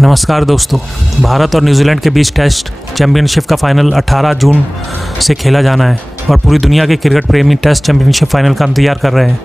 नमस्कार दोस्तों। भारत और न्यूजीलैंड के बीच टेस्ट चैंपियनशिप का फाइनल 18 जून से खेला जाना है और पूरी दुनिया के क्रिकेट प्रेमी टेस्ट चैंपियनशिप फाइनल का इंतज़ार कर रहे हैं।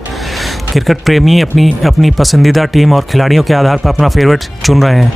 क्रिकेट प्रेमी अपनी अपनी पसंदीदा टीम और खिलाड़ियों के आधार पर अपना फेवरेट चुन रहे हैं।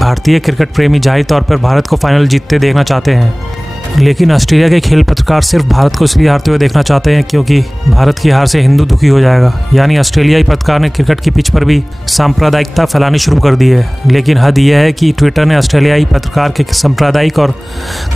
भारतीय क्रिकेट प्रेमी ज़ाहिर तौर पर भारत को फाइनल जीतते देखना चाहते हैं। लेकिन ऑस्ट्रेलिया के खेल पत्रकार सिर्फ़ भारत को इसलिए हारते हुए देखना चाहते हैं क्योंकि भारत की हार से हिंदू दुखी हो जाएगा। यानी ऑस्ट्रेलियाई पत्रकार ने क्रिकेट की पिच पर भी सांप्रदायिकता फैलानी शुरू कर दी है। लेकिन हद यह है कि ट्विटर ने ऑस्ट्रेलियाई पत्रकार के सांप्रदायिक और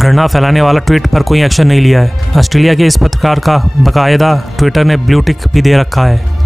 घृणा फैलाने वाला ट्वीट पर कोई एक्शन नहीं लिया है। ऑस्ट्रेलिया के इस पत्रकार का बाकायदा ट्विटर ने ब्लू टिक भी दे रखा है।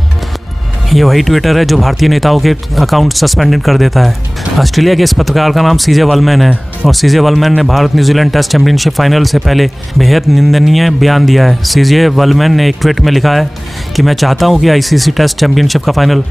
ये वही ट्विटर है जो भारतीय नेताओं के अकाउंट सस्पेंडेड कर देता है। ऑस्ट्रेलिया के इस पत्रकार का नाम सीजे वालमैन है और सीजे वलमैन ने Bharat New Zealand test championship final से पहले बेहद निंदनीय बयान दिया है। सीजे वलमैन ने एक ट्वीट में लिखा है कि मैं चाहता हूँ कि आईसीसी टेस्ट चैंपियनशिप का फाइनल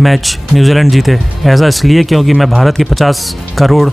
मैच न्यूजीलैंड जीते। ऐसा इसलिए क्योंकि मैं भारत के 50 करोड़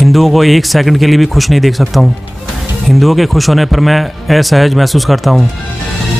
हिंदुओं को एक सेकंड के लिए भी खुश नहीं देख सकता हूँ। हिंदुओं के खुश होने पर मैं असहज महसूस करता हूँ।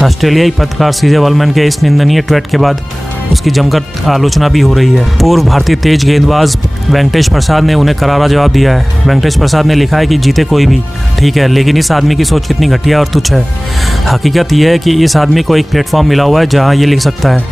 ऑस्ट्रेलियाई पत्रकार सीजे वलमैन के इस निंदनीय ट्वीट के बाद उसकी जमकर आलोचना भी हो रही है। पूर्व भारतीय तेज गेंदबाज वेंकटेश प्रसाद ने उन्हें करारा जवाब दिया है। वेंकटेश प्रसाद ने लिखा है कि जीते कोई भी, ठीक है, लेकिन इस आदमी की सोच कितनी घटिया और तुच्छ है। हकीकत यह है कि इस आदमी को एक प्लेटफॉर्म मिला हुआ है जहाँ ये लिख सकता है।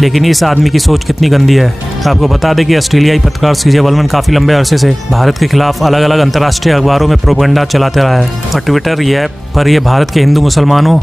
लेकिन इस आदमी की सोच कितनी गंदी है। आपको बता दें कि ऑस्ट्रेलियाई पत्रकार सीजे वलमन काफ़ी लंबे अरसे से भारत के खिलाफ अलग अलग अंतर्राष्ट्रीय अखबारों में प्रोपगंडा चलाते रहा है। और ट्विटर ऐप पर यह भारत के हिंदू मुसलमानों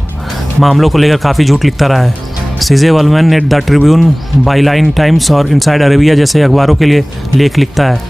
मामलों को लेकर काफ़ी झूठ लिखता रहा है। सीजे वलमैन ने द ट्रिब्यून बाईलाइन टाइम्स और इनसाइड अरेबिया जैसे अखबारों के लिए लेख लिखता है।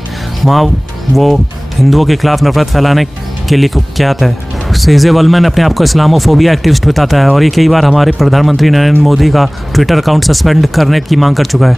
वहाँ वो हिंदुओं के खिलाफ नफरत फैलाने के लिए कुख्यात है? सीजे वलमैन अपने आप को इस्लामोफोबिया एक्टिविस्ट बताता है और ये कई बार हमारे प्रधानमंत्री नरेंद्र मोदी का ट्विटर अकाउंट सस्पेंड करने की मांग कर चुका है।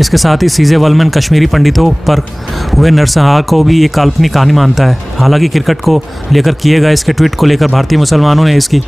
इसके साथ ही सीजे वलमैन कश्मीरी पंडितों पर हुए नरसंहार को भी एक काल्पनिक कहानी मानता है। हालाँकि क्रिकेट को लेकर किए गए इसके ट्वीट को लेकर भारतीय मुसलमानों ने इसकी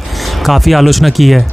काफ़ी आलोचना की है।